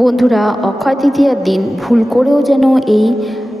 বন্ধুরা অক্ষয় তৃতীয়ার দিন ভুল করেও যেন এই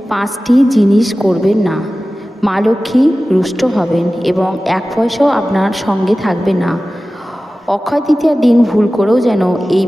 পাঁচটি জিনিস করবেন না। মা লক্ষ্মী রুষ্ট হবেন এবং এক পয়সাও আপনার সঙ্গে থাকবে না। অক্ষয় তৃতীয়ার দিন ভুল করেও যেন এই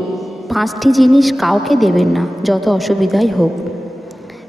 পাঁচটি জিনিস কাউকে দেবেন না, যত অসুবিধাই হোক।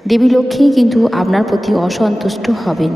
দেবী লক্ষ্মী কিন্তু আপনার প্রতি অসন্তুষ্ট হবেন।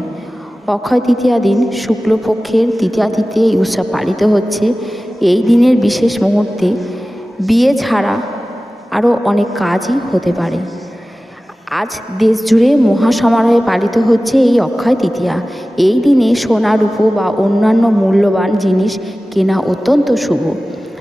অক্ষয় তৃতীয়া দিন শুক্লপক্ষের তৃতীয়া তিথি এই উৎসব পালিত হচ্ছে। এই দিনের বিশেষ মুহূর্তে বিয়ে ছাড়া আরও অনেক কাজই হতে পারে। আজ দেশ জুড়ে মহাসমারোহে পালিত হচ্ছে এই অক্ষয় তৃতীয়া। এই দিনে সোনা, রূপো বা অন্যান্য মূল্যবান জিনিস কেনা অত্যন্ত শুভ।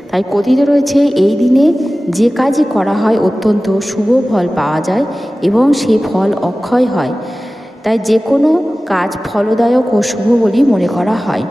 তাই কথিত রয়েছে, এই দিনে যে কাজই করা হয় অত্যন্ত শুভ ফল পাওয়া যায় এবং সে ফল অক্ষয় হয়। তাই যে কোনো কাজ ফলদায়ক ও শুভ বলেই মনে করা হয়।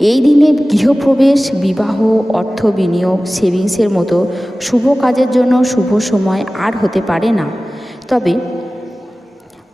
এই দিনে গৃহপ্রবেশ, বিবাহ, অর্থ বিনিয়োগ, সেভিংসের মতো শুভ কাজের জন্য শুভ সময় আর হতে পারে না। তবে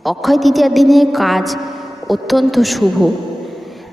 অক্ষয় তৃতীয়ার দিনে কাজ অত্যন্ত শুভ।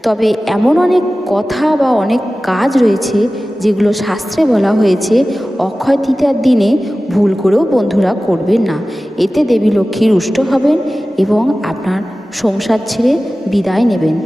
তবে এমন অনেক কথা বা অনেক কাজ রয়েছে যেগুলো শাস্ত্রে বলা হয়েছে, অক্ষয় তৃতীয়ার দিনে ভুল করেও বন্ধুরা করবেন না। এতে দেবী লক্ষ্মী রুষ্ট হবেন এবং আপনার সংসার ছেড়ে বিদায় নেবেন।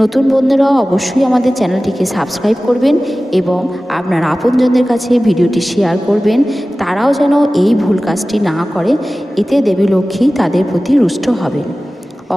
নতুন বন্ধুরা অবশ্যই আমাদের চ্যানেলটিকে সাবস্ক্রাইব করবেন এবং আপনার আপনজনদের কাছে ভিডিওটি শেয়ার করবেন। তারাও যেন এই ভুল কাজটি না করে, এতে দেবী লক্ষ্মী তাদের প্রতি রুষ্ট হবেন।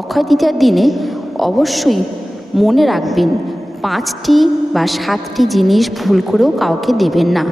অক্ষয় তৃতীয়ার দিনে অবশ্যই মনে রাখবেন, পাঁচটি বা সাতটি জিনিস ভুল করেও কাউকে দেবেন না।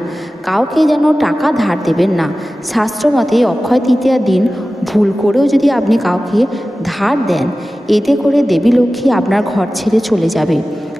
কাউকে যেন টাকা ধার দেবেন না। শাস্ত্রমতে অক্ষয় তৃতীয়ার দিন ভুল করেও যদি আপনি কাউকে ধার দেন, এতে করে দেবী লক্ষ্মী আপনার ঘর ছেড়ে চলে যাবে।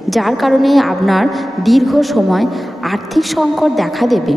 যার কারণে আপনার দীর্ঘ সময় আর্থিক সংকট দেখা দেবে।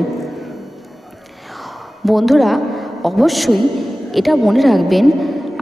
বন্ধুরা, অবশ্যই এটা মনে রাখবেন,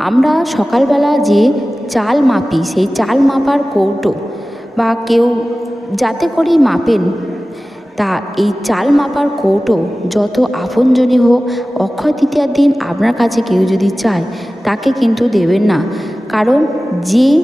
আমরা সকালবেলা যে চাল মাপি, সেই চাল মাপার কৌটো বা কেউ যাতে করেই মাপেন তা এই চাল মাপার কৌটো যত আপনজনই হোক, অক্ষয় তৃতীয়ার দিন আপনার কাছে কেউ যদি চায়, তাকে কিন্তু দেবেন না। কারণ যে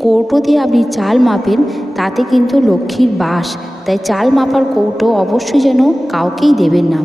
কৌটো দিয়ে আপনি চাল মাপেন, তাতে কিন্তু লক্ষ্মীর বাস। তাই চাল মাপার কৌটো অবশ্যই যেন কাউকেই দেবেন না।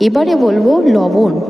এবারে বলব লবণ।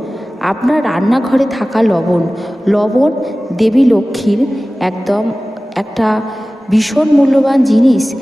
আপনার রান্নাঘরে থাকা লবণ। লবণ দেবী লক্ষ্মীর একদম একটা ভীষণ মূল্যবান জিনিস।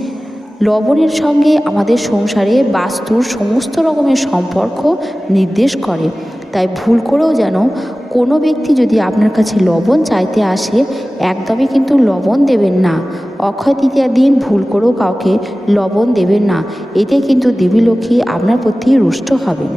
লবণের সঙ্গে আমাদের সংসারে বাস্তুর সমস্ত রকমের সম্পর্ক নির্দেশ করে। তাই ভুল করেও যেন কোনো ব্যক্তি যদি আপনার কাছে লবণ চাইতে আসে, একদমই কিন্তু লবণ দেবেন না। অক্ষয় তৃতীয়ার দিন ভুল করেও কাউকে লবণ দেবেন না। এতে কিন্তু দেবী লক্ষ্মী আপনার প্রতি রুষ্ট হবেন।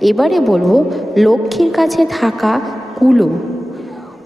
এবারে বলব, লক্ষ্মীর কাছে থাকা কুলো।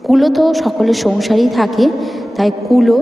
কুলো তো সকলের সংসারই থাকে। তাই কুলো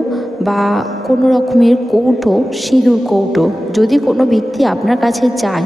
বা কোনো রকমের কৌটো, সিঁদুর কৌটো, যদি কোনো ব্যক্তি আপনার কাছে চায়,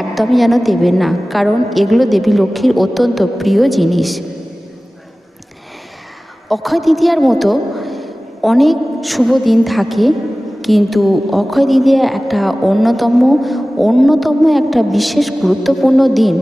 একদমই যেন দেবেন না, কারণ এগুলো দেবী লক্ষ্মীর অত্যন্ত প্রিয় জিনিস। অক্ষয় তৃতীয়ার মতো অনেক শুভ দিন থাকে, কিন্তু অক্ষয় তৃতীয়া একটা অন্যতম অন্যতম একটা বিশেষ গুরুত্বপূর্ণ দিন।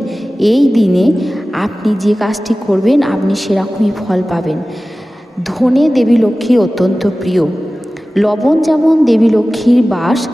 এই দিনে আপনি যে কাজটি করবেন, আপনি সেরকমই ফল পাবেন। ধনে দেবী লক্ষ্মীর অত্যন্ত প্রিয়। লবণ যেমন দেবী লক্ষ্মীর বাস,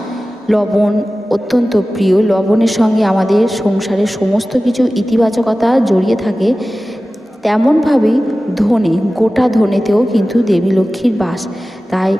লবণ অত্যন্ত প্রিয়। লবণের সঙ্গে আমাদের সংসারের সমস্ত কিছু ইতিবাচকতা জড়িয়ে থাকে। তেমনভাবেই ধনে, গোটা ধনেতেও কিন্তু দেবী লক্ষ্মীর বাস। তাই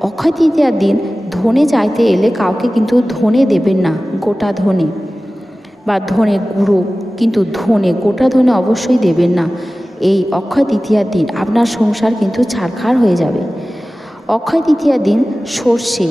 অক্ষয় তৃতীয়ার দিন ধনে চাইতে এলে কাউকে কিন্তু ধনে দেবেন না, গোটা ধনে। বা ধনে গুঁড়ো, কিন্তু ধনে, গোটা ধনে অবশ্যই দেবেন না। এই অক্ষয় তৃতীয়ার দিন আপনার সংসার কিন্তু ছারখার হয়ে যাবে। অক্ষয় তৃতীয়ার দিন সর্ষে,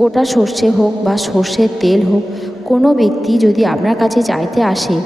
গোটা সর্ষে হোক বা সর্ষের তেল হোক, কোনো ব্যক্তি যদি আপনার কাছে চাইতে আসে,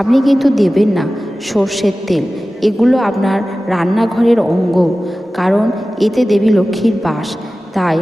আপনি কিন্তু দেবেন না সর্ষের তেল। এগুলো আপনার রান্নাঘরের অঙ্গ, কারণ এতে দেবী লক্ষ্মীর বাস। তাই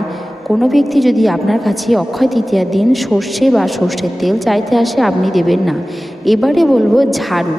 কোনো ব্যক্তি যদি আপনার কাছে অক্ষয় তৃতীয়ার দিন সর্ষে বা সর্ষের তেল চাইতে আসে, আপনি দেবেন না। এবারে বলব ঝাড়ু।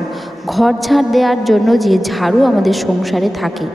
ঘর ঝাড় দেওয়ার জন্য যে ঝাড়ু আমাদের সংসারে থাকে,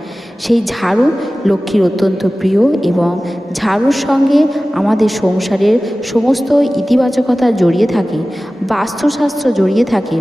সেই ঝাড়ু লক্ষ্মীর অত্যন্ত প্রিয় এবং ঝাড়ুর সঙ্গে আমাদের সংসারের সমস্ত ইতিবাচকতা জড়িয়ে থাকে, বাস্তুশাস্ত্র জড়িয়ে থাকে।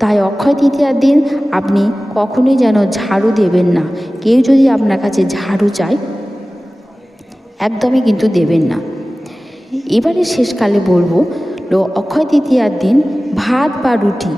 তাই অক্ষয় তৃতীয়ার দিন আপনি কখনোই যেন ঝাড়ু দেবেন না। কেউ যদি আপনার কাছে ঝাড়ু চায় একদমই কিন্তু দেবেন না। এবারে শেষকালে বলব অক্ষয় তৃতীয়ার দিন ভাত বা রুটি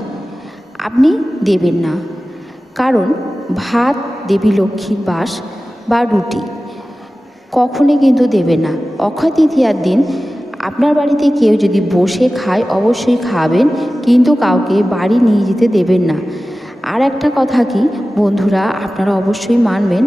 আপনি দেবেন না। কারণ ভাত, দেবী লক্ষ্মীর বাস বা রুটি কখনই কিন্তু দেবে না। অক্ষয় তৃতীয়ার দিন আপনার বাড়িতে কেউ যদি বসে খায়, অবশ্যই খাবেন, কিন্তু কাউকে বাড়ি নিয়ে যেতে দেবেন না। আর একটা কথা কি? বন্ধুরা, আপনারা অবশ্যই মানবেন,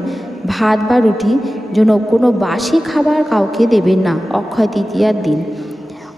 ভাত বা রুটি যেন কোনো বাসি খাবার কাউকে দেবেন না, অক্ষয় তৃতীয়ার দিন।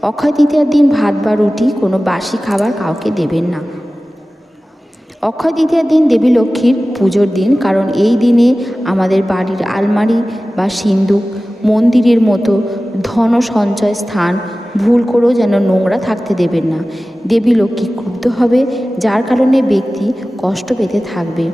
অক্ষয় তৃতীয়ার দিন ভাত বা রুটি কোনো বাসি খাবার কাউকে দেবেন না। অক্ষয় তৃতীয়ার দিন দেবী লক্ষ্মীর পুজোর দিন, কারণ এই দিনে আমাদের বাড়ির আলমারি বা সিন্দুক মন্দিরের মতো ধন সঞ্চয় স্থান ভুল করেও যেন নোংরা থাকতে দেবেন না। দেবী লক্ষ্মী ক্ষুব্ধ হবে, যার কারণে ব্যক্তি কষ্ট পেতে থাকবে।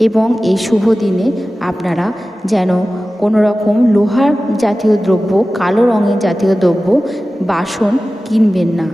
এবং এই শুভ দিনে আপনারা যেন কোনো রকম লোহার জাতীয় দ্রব্য, কালো রঙের জাতীয় দ্রব্য, বাসন কিনবেন না।